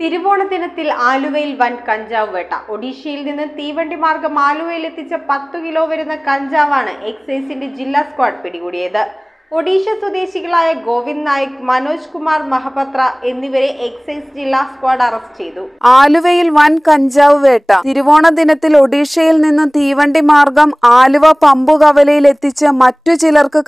തിരുവോണദിനത്തിൽ ആലുവയിൽ വൻ കഞ്ചാവ് വേട്ട. ഒഡീഷയിൽ നിന്ന് തീവണ്ടി മാർഗം ആലുവയിൽ എത്തിച്ച പത്തു കിലോ വരുന്ന കഞ്ചാവാണ് എക്സൈസിന്റെ ജില്ലാ സ്ക്വാഡ് പിടികൂടിയത്. ഒഡീഷ സ്വദേശികളായ ഗോവിന്ദ് നായിക് മനോജ് കുമാർ മഹപത്ര എന്നിവരെ എക്സൈസ് ജില്ലാ സ്ക്വാഡ് അറസ്റ്റ് ചെയ്തു. ആലുവയിൽ വൻ കഞ്ചാവ് വേട്ട. തിരുവോണ ദിനത്തിൽ ഒഡീഷയിൽ നിന്ന് തീവണ്ടി മാർഗം ആലുവ പമ്പുകവലയിൽ എത്തിച്ച് മറ്റു ചിലർക്ക്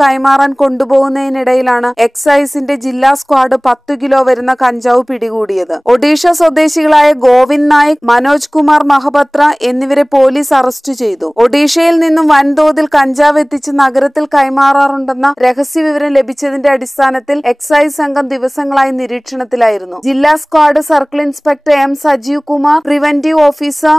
കൈമാറാൻ കൊണ്ടുപോകുന്നതിനിടയിലാണ് എക്സൈസിന്റെ ജില്ലാ സ്ക്വാഡ് പത്തു കിലോ വരുന്ന കഞ്ചാവ് പിടികൂടിയത്. ഒഡീഷ സ്വദേശികളായ ഗോവിന്ദ് നായിക് മനോജ് കുമാർ മഹപത്ര എന്നിവരെ പോലീസ് അറസ്റ്റ് ചെയ്തു. ഒഡീഷയിൽ നിന്നും വൻതോതിൽ കഞ്ചാവ് എത്തിച്ച് നഗരത്തിൽ കൈമാറാറുണ്ടെന്ന രഹസ്യ വിവരം ലഭിച്ചതിന്റെ അടിസ്ഥാനത്തിൽ എക്സൈസ് സംഘം ദിവസങ്ങളായി നിരീക്ഷണത്തിലായിരുന്നു. ജില്ലാ squad circle inspector M Sajeev Kumar preventive officer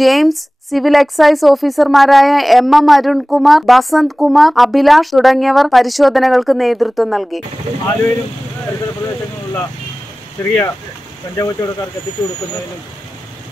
James civil excise ഓഫീസർമാരായ എം എം അരുൺകുമാർ ബസന്ത് കുമാർ അഭിലാഷ് തുടങ്ങിയവർ പരിശോധനകൾക്ക് നേതൃത്വം നൽകി. ചെറിയ കഞ്ചാവ് കച്ചവടക്കാർക്ക് എത്തിച്ചു കൊടുക്കുന്നതിനും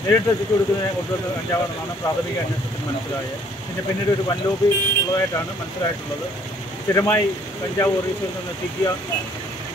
നേരിട്ട് എത്തിച്ചു കൊടുക്കുന്നതിനെ കൊണ്ടുവന്ന കഞ്ചാവാണെന്നാണ് പ്രാഥമിക അന്വേഷണത്തിൽ മനസ്സിലായത്. പിന്നെ പിന്നീട് ഒരു വൻലോബി ഉള്ളതായിട്ടാണ് മനസ്സിലായിട്ടുള്ളത്. സ്ഥിരമായി കഞ്ചാവ് ഒറീസയിൽ നിന്ന് എത്തിക്കുക.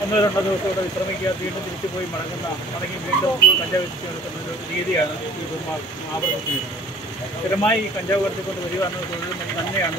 ഒന്നോ രണ്ടോ ദിവസം കൂടെ വിശ്രമിക്കുക. വീണ്ടും തിരിച്ചു പോയി മടങ്ങുന്ന മടങ്ങി വീണ്ടും കഞ്ചാവ് എത്തിച്ചു കൊടുക്കുന്ന ഒരു രീതിയാണ് ഈ ആവർത്തിച്ചിരിക്കുന്നത് സ്ഥിരമായി കഞ്ചാവ് കടത്തിക്കൊണ്ട് തന്നെയാണ്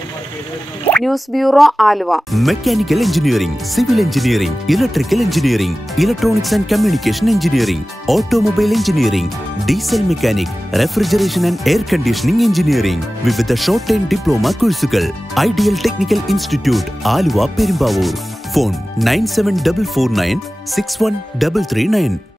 news bureau Aluva. Mechanical engineering civil engineering electrical engineering electronics and communication engineering automobile engineering diesel mechanic refrigeration and air conditioning engineering വിവിധ ഷോർട്ട് ടൈം ഡിപ്ലോമ കോഴ്സുകൾ ideal technical institute Aluva Perumbavoor. Phone nine seven double four nine six one double three nine